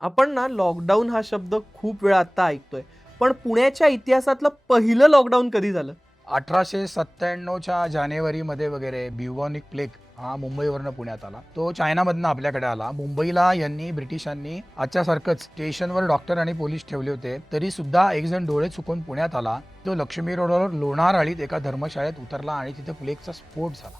आपण ना लॉकडाऊन हा शब्द खूप वेळा आता ऐकतोय. पण पुण्याच्या इतिहासातलं पहिलं लॉकडाऊन कधी झालं? अठराशे सत्त्याण्णवच्या जानेवारीमध्ये वगैरे ब्युबॉनिक प्लेग हा मुंबईवरनं पुण्यात आला. तो चायनामधनं आपल्याकडे आला. मुंबईला यांनी ब्रिटिशांनी आजच्यासारखंच स्टेशनवर डॉक्टर आणि पोलीस ठेवले होते तरी सुद्धा एक जण डोळे चुकून पुण्यात आला. तो लक्ष्मी रोडवर लोणार आळीत एका धर्मशाळेत उतरला आणि तिथे प्लेगचा स्फोट झाला.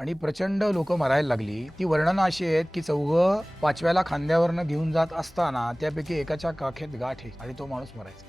आणि प्रचंड लोक मरायला लागली. ती वर्णनं अशी आहेत की चौघं पाचव्याला खांद्यावरनं घेऊन जात असताना त्यापैकी एकाच्या काखेत गाठ आहे आणि तो माणूस मरायचा.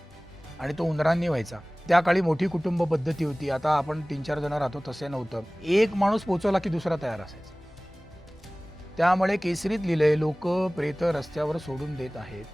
आणि तो उंदरांनी व्हायचा. त्या काळी मोठी कुटुंब पद्धती होती. आता आपण तीन चार जण राहतो तसे नव्हतं. एक माणूस पोचवला की दुसरा तयार असायचा. त्यामुळे केसरीत लिहिलंय लोक प्रेत रस्त्यावर सोडून देत आहेत.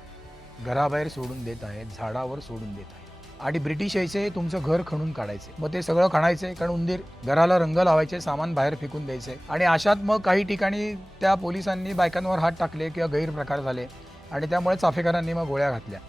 घराबाहेर सोडून देत आहेत. झाडावर सोडून देत आहेत. आणि ब्रिटिश यायचे तुमचं घर खणून काढायचे. मग ते सगळं खणायचे कारण उंदीर घराला रंग लावायचे सामान बाहेर फेकून द्यायचे. आणि अशात मग काही ठिकाणी त्या पोलिसांनी बायकांवर हात टाकले किंवा गैरप्रकार झाले. आणि त्यामुळे चाफेकरांनी मग गोळ्या घातल्या.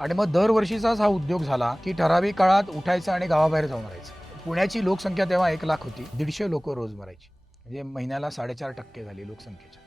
आणि मग दरवर्षीचाच हा उद्योग झाला की ठराविक काळात उठायचं आणि गावाबाहेर जाऊन राहायचं. पुण्याची लोकसंख्या तेव्हा एक लाख होती. दीडशे लोक रोज मरायची. म्हणजे महिन्याला साडेचार टक्के झाली लोकसंख्येच्या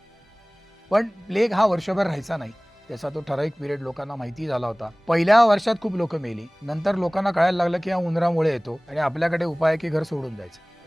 पण प्लेग हा वर्षभर राहायचा नाही. त्याचा तो ठराविक पिरियड लोकांना माहिती झाला होता. पहिल्या वर्षात खूप लोक मेली. नंतर लोकांना कळायला लागलं की हा उंदरामुळे येतो आणि आपल्याकडे उपाय आहे की घर सोडून जायचं.